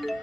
First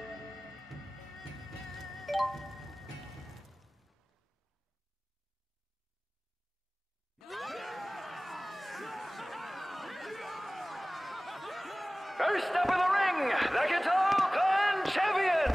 up in the ring, the Qatal Clan champion!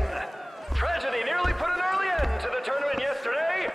Tragedy nearly put an early end to the tournament yesterday,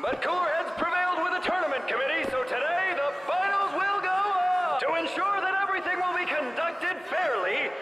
but cooler heads prevailed with the tournament committee, so today the finals will go on! To ensure that everything will be conducted fairly,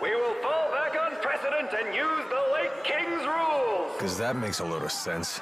we will fall back on precedent and use the late King's rules! Because that makes a lot of sense.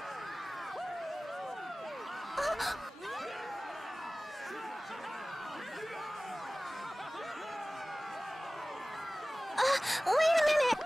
Uh, wait a minute!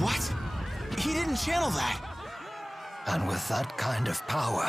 What? He didn't channel that. And with that kind of power,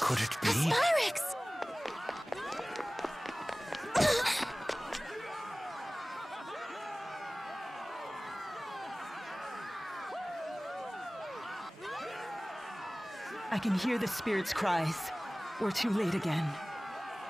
could it be? Spyrix! I can hear the spirit's cries. We're too late again.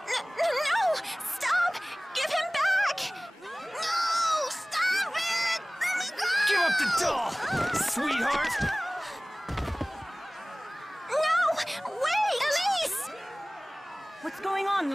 N-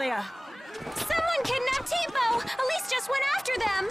Leia? Someone kidnapped Tipo! Elise just went after them!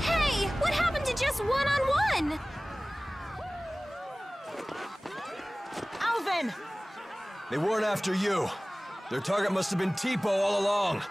Hey! What happened to just one-on-one? Alvin! They weren't after you. Their target must have been Tipo all along.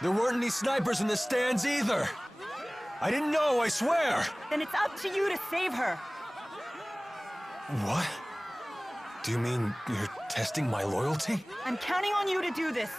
There weren't any snipers in the stands either. I didn't know, I swear! Then it's up to you to save her. What? Do you mean you're testing my loyalty? I'm counting on you to do this.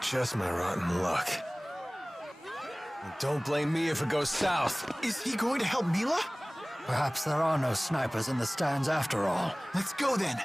Just my rotten luck. And Don't blame me if it goes south. Is he going to help Mila? Perhaps there are no snipers in the stands after all. Let's go then.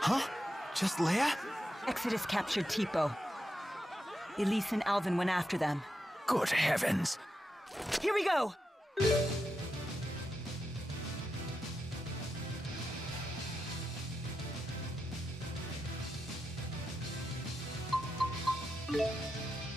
Huh? Just Leia? Exodus captured Tipo. Elise and Alvin went after them. Good heavens! Here we go!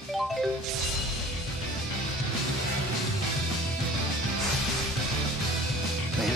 They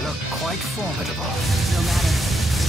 look quite formidable. No matter.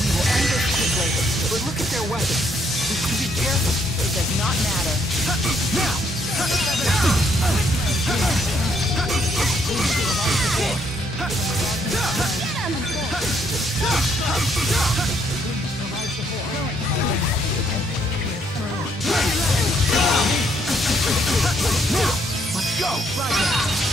We will end this quickly. But look at their weapons. We can be careful. It does not matter. It's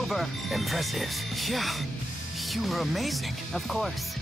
over. Impressive. Yeah, you were amazing. Of course.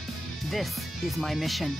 This is my mission.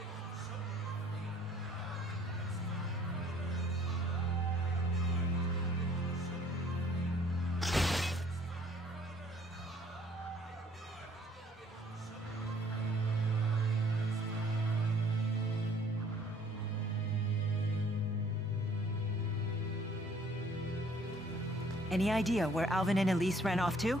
Any idea where Alvin and Elise ran off to?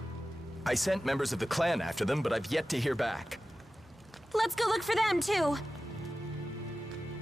I sent members of the clan after them, but I've yet to hear back. Let's go look for them, too.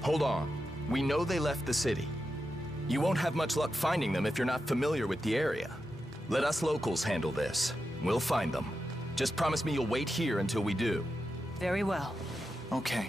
Hold on. We know they left the city. You won't have much luck finding them if you're not familiar with the area. Let us locals handle this. We'll find them. Just promise me you'll wait here until we do. Very well. Okay.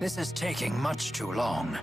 This is taking much too long.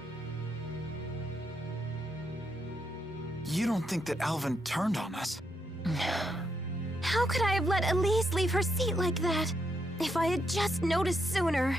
You don't think that Alvin turned on us? No. How could I have let Elise leave her seat like that? If I had just noticed sooner.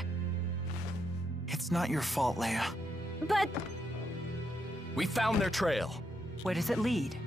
It's not your fault, Leia. But We found their trail. Where does it lead?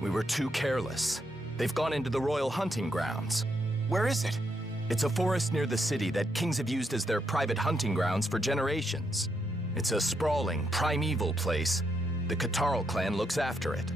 We were too careless. They've gone into the royal hunting grounds. Where is it? It's a forest near the city that kings have used as their private hunting grounds for generations. It's a sprawling, primeval place. The Katarl clan looks after it.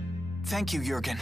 Thank you, Jurgen.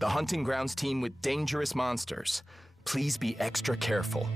The hunting grounds team with dangerous monsters. Please be extra careful.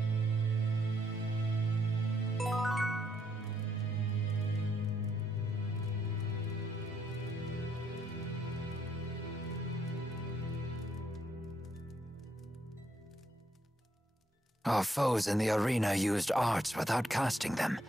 Our foes in the arena used arts without casting them.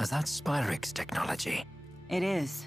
Is that Spyrix technology? It is.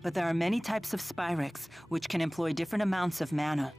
But there are many types of Spyrix, which can employ different amounts of mana.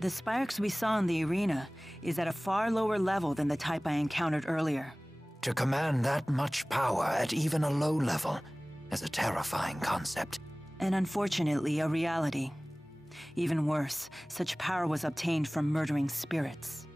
The Spyrix we saw in the arena is at a far lower level than the type I encountered earlier. To command that much power at even a low level is a terrifying concept. And unfortunately, a reality. Even worse, such power was obtained from murdering spirits.